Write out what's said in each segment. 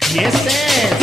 Yes, sir.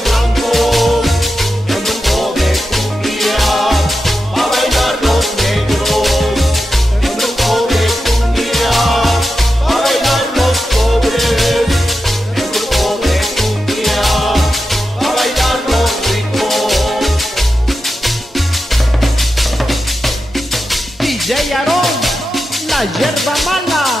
hierba mala.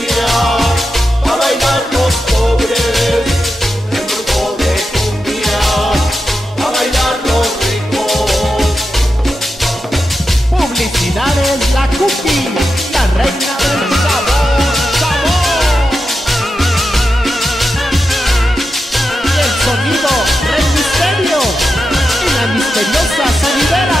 Peñosa Sonidera.